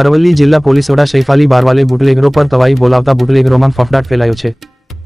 અરવલ્લી જિલ્લા પોલીસ વડા શૈફાલી બારવાલે બુટલેગરો પર તવાઈ બોલાવતા બુટલેગરોમાં ફફડાટ ફેલાયો છે.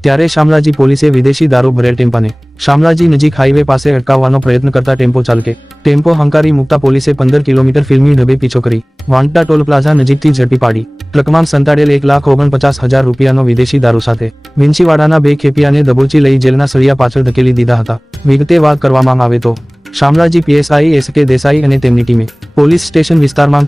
ત્યારે શામલાજી પોલીસે વિદેશી દારૂ ભરેલ ટેમ્પાને શામલાજી નજીક હાઈવે પાસે અટકાવવાનો પ્રયત્ન કરતા ટેમ્પો ચાલકે ટેમ્પો હંકારી મુકતા પોલીસે પંદર કિલોમીટર ફિલ્મી ઢબે પીછો કરી વાંટા ટોલ પ્લાઝા નજીકથી ઝડપી પાડી. ટ્રકમાં સંતાડેલ એક લાખ ઓગણપચાસ હજાર રૂપિયાનો વિદેશી દારૂ સાથે વિંછીવાડાના બે ખેપિયાને દબોચી લઈ જેલના સળિયા પાછળ ધકેલી દીધા હતા. વિગતે વાત કરવામાં આવે તો શામળાજી પીએસઆઈ, એસ દેસાઈ અને તેમની ટીમે પોલીસ સ્ટેશન વિસ્તારમાં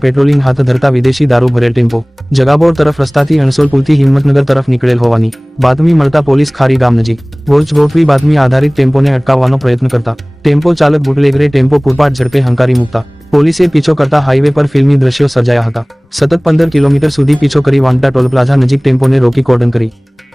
પેટ્રોલિંગ હાથ ધરતા વિદેશી દારૂ ભરેલ ટેમ્પો જગાબોર તરફ રસ્તાથી અણસોલ પુલથી હિંમતનગર તરફ નીકળેલ હોવાની બાતમી મળતા પોલીસ ખારી ગામ નજીક વોચ ગોઠવી બાતમી આધારિત ટેમ્પોને અટકાવવાનો પ્રયત્ન કરતા ટેમ્પો ચાલક બુટલેગરે ટેમ્પો પૂરપાટ ઝડપે હંકારી મૂકતા પોલીસે પીછો કરતા હાઈવે પર ફિલ્મી દ્રશ્યો સર્જાયા હતા. સતત પંદર કિલોમીટર સુધી પીછો કરી વાંટા ટોલ પ્લાઝા નજીક ટેમ્પોને રોકી કોર્ડન કરી.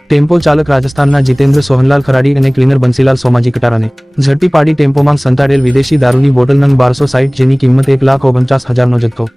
ટેમ્પો ચાલક રાજસ્થાનના જીતેન્દ્ર સોહનલાલ ખરાડી અને ક્લીનર બંસીલાલ સોમાજી કટારાને. ઝડપી પાડી ટેમ્પોમાં સંતાડેલ વિદેશી દારૂની બોટલ નંગ બારસો સાઈઠ જેની કિંમત એક લાખ ઓગણચાસ હજારનો જથ્થો.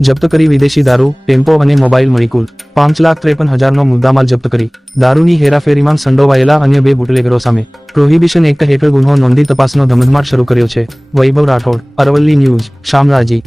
જપ્ત કરી વિદેશી દારૂ, ટેમ્પો અને મોબાઈલ મળી કુલ પાંચ લાખ ત્રેપન હજારનો મુદ્દામાલ જપ્ત કરી. દારૂની હેરાફેરીમાં સંડોવાયેલા અન્ય બે બુટલેગરો સામે. પ્રોહિબિશન એક્ટ હેઠળ ગુનો નોંધી તપાસનો ધમધમાટ શરૂ કર્યો છે. વૈભવ રાઠોડ, અરવલ્લી ન્યૂઝ, શામળાજી.